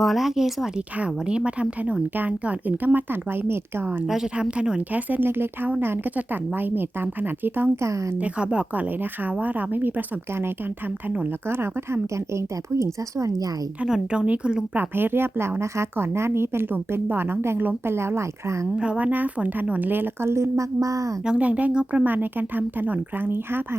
วอล่าเกสวัสดีค่ะ วันนี้มาทำถนนการก่อนอื่นก็มาตัดไวเมดก่อน เราจะทำถนนแค่เส้นเล็กๆ เท่านั้น ก็จะตัดไวเมดตามขนาดที่ต้องการ แต่ขอบอกก่อนเลยนะคะ ว่าเราไม่มีประสบการณ์ในการทำถนน แล้วก็เราก็ทำกันเองแต่ผู้หญิงซะส่วนใหญ่ ถนนตรงนี้คุณลุงปรับให้เรียบแล้วนะคะ ก่อนหน้านี้เป็นหลุมเป็นบ่อน้องแดงล้มไปแล้วหลายครั้ง เพราะว่าหน้าฝนถนนเละแล้วก็ลื่นมากๆ น้องแดงได้งบประมาณในการทำถนนครั้งนี้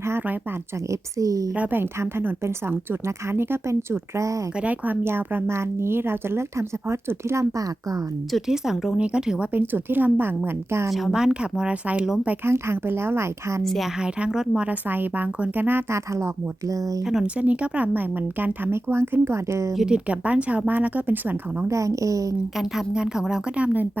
5,500 บาทจาก FC เราแบ่งทำถนนเป็น 2 จุดนะคะ นี่ก็เป็นจุดแรก ก็ได้ความยาวประมาณนี้เราจะเลือกทำเฉพาะจุดที่ลำบากก่อน จุดที่สองตรงนี้ก็ถือว่าเป็นจุดที่ลำบากเหมือนกัน ชาวบ้านขับมอเตอร์ไซค์ล้มไปข้างทางไปแล้วหลายคัน เสียหายทั้งรถมอเตอร์ไซค์บางคนก็หน้าตาถลอกหมดเลย ถนนเส้นนี้ก็ปรับใหม่เหมือนกันทำให้กว้างขึ้นกว่าเดิม อยู่ติดกับบ้านชาวบ้านแล้วก็เป็นส่วนของน้องแดงเอง การทำงานของเราก็ดำเนินไป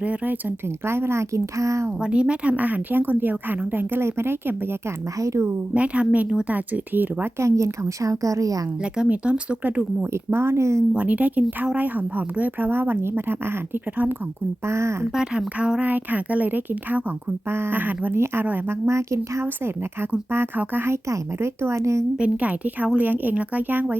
เรื่อยๆ จนถึงใกล้เวลากินข้าว วันนี้แม่ทำอาหารเที่ยงคนเดียวค่ะน้องแดงก็เลยไม่ได้เก็บบรรยากาศมาให้ดู แม่ทำเมนูตาจืดทีหรือว่าแกงเย็นของชาวกะเหรี่ยง และก็มีต้มซุปกระดูกหมูอีกหม้อหนึง วันนี้ได้กินข้าวไร่หอมๆด้วยเพราะว่าวันนี้มาทำอาหารที่กระท่อมของคุณป้า คุณป้าทำข้าวไร่ค่ะ ก็เลยได้กินข้าวของคุณป้า อาหารวันนี้อร่อยมากๆกินข้าวเสร็จนะคะ คุณป้าเขาก็ให้ไก่มาด้วยตัวหนึง เป็นไก่ที่เขาเลี้ยงเองแล้วก็ย่างไว้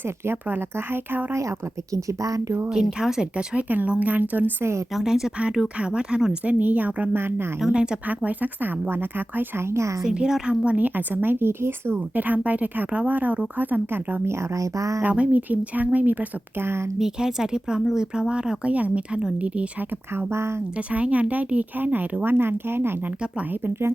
เสร็จเรียบร้อยแล้วก็ให้ข้าวไร่เอากลับไปกินที่บ้านด้วย กินข้าวเสร็จก็ช่วยกันลงงานจนเสร็จน้องแดงจะพาดูค่ะว่าถนนเส้นนี้ยาวประมาณไหนน้องแดงจะพักไว้สัก 3 วันนะคะ ค่อยใช้งาน สิ่งที่เราทำวันนี้อาจจะไม่ดีที่สุดแต่ทำไปเถอะค่ะเพราะว่าเรารู้ข้อจำกัดเรามีอะไรบ้าง เราไม่มีทีมช่างไม่มีประสบการณ์ มีแค่ใจที่พร้อมลุยเพราะว่าเราก็อยากมีถนนดีๆ ใช้กับเขาบ้าง จะใช้งานได้ดีแค่ไหนหรือว่านานแค่ไหนนั้นก็ปล่อยให้เป็นเรื่อง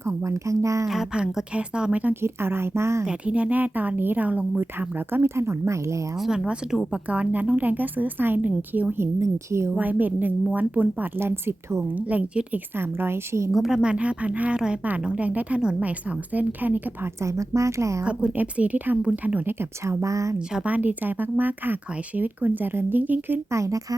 ของวันข้างหน้า ถ้าพังก็แค่ซ่อมไม่ต้องคิดอะไรมาก แต่ที่แน่ๆตอนนี้เราลงมือทำเราก็มีถนนใหม่แล้ว ส่วนวัสดุอุปกรณ์นั้นน้องแดงก็ซื้อทราย1คิวหิน1คิวไวเบ็ด1ม้วนปูนปอดแลน10ถุงแหล่งยึดอีก 300 ชิ้นงบประมาณ 5,500 บาทน้องแดงได้ถนนใหม่ 2 เส้น แค่นี้ก็พอใจมากๆแล้ว ขอบคุณ FC ที่ทำบุญถนนให้กับชาวบ้าน ชาวบ้านดีใจมากๆค่ะขอให้ชีวิตคุณเจริญยิ่งยิ่งๆขึ้นไปนะคะ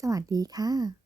สวัสดีค่ะ